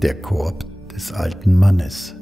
Der Korb des alten Mannes.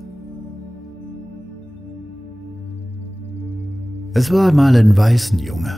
Es war einmal ein Waisenjunge.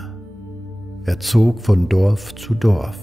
Er zog von Dorf zu Dorf,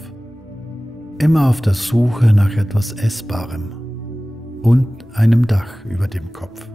immer auf der Suche nach etwas Essbarem und einem Dach über dem Kopf.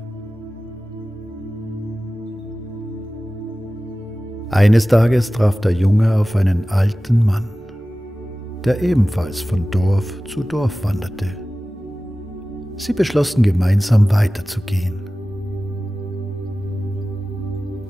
Eines Tages traf der Junge auf einen alten Mann, der ebenfalls von Dorf zu Dorf wanderte. Sie beschlossen gemeinsam weiterzugehen.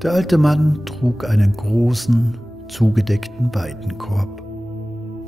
Der alte Mann trug einen großen, zugedeckten Weitenkorb,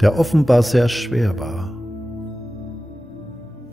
der offenbar sehr schwer war.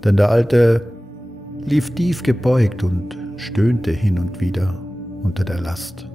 Denn der Alte lief tief gebeugt und stöhnte hin und wieder unter der Last.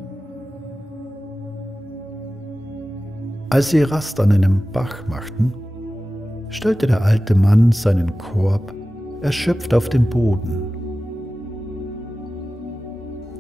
Als sie Rast an einem Bach machten, stellte der alte Mann seinen Korb erschöpft auf den Boden.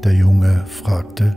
Der Junge fragte,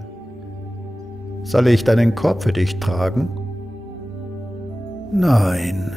Soll ich deinen Korb für dich tragen? Nein,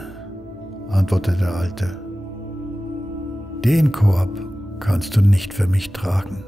antwortete der Alte. Den Korb kannst du nicht für mich tragen.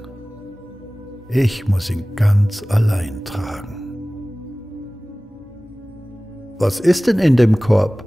Ich muss ihn ganz allein tragen. Was ist denn in dem Korb?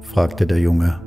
fragte der Junge,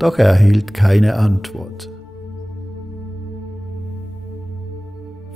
doch er erhielt keine Antwort.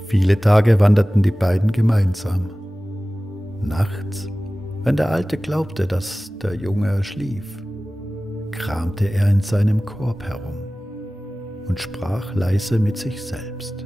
Viele Tage wanderten die beiden gemeinsam. Nachts, wenn der Alte glaubte, dass der Junge schlief, kramte er in seinem Korb herum und sprach leise mit sich selbst.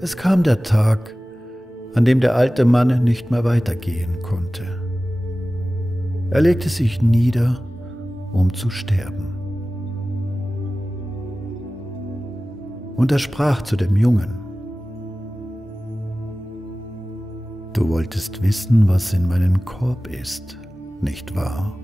Es kam der Tag, an dem der alte Mann nicht mehr weitergehen konnte. Er legte sich nieder, um zu sterben. Und er sprach zu dem Jungen, Du wolltest wissen, was in meinem Korb ist, nicht wahr?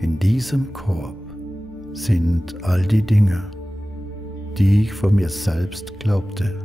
In diesem Korb sind all die Dinge, die ich von mir selbst glaubte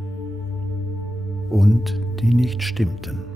und die nicht stimmten.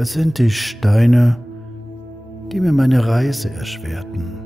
Es sind die Steine, die mir meine Reise erschwerten.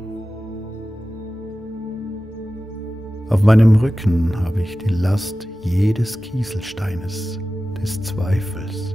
Auf meinem Rücken habe ich die Last jedes Kieselsteines, des Zweifels,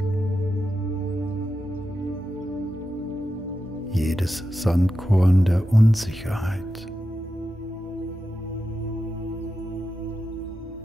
jedes Sandkorn der Unsicherheit.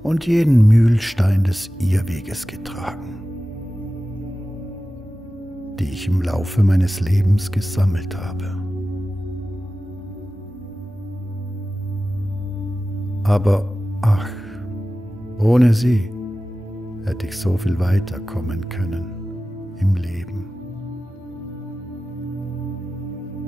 und jeden Mühlstein des Irrweges getragen, die ich im Laufe meines Lebens gesammelt habe. Aber ach, ohne sie hätte ich so viel weiterkommen können im Leben.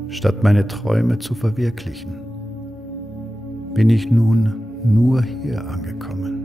Statt meine Träume zu verwirklichen, bin ich nun nur hier angekommen.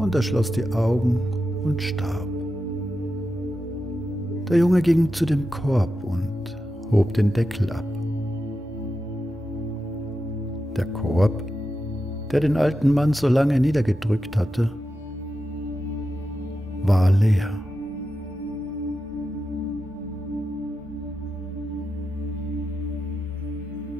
und er schloss die Augen und starb. Der Junge ging zu dem Korb und hob den Deckel ab. Der Korb, der den alten Mann so lange niedergedrückt hatte, war leer.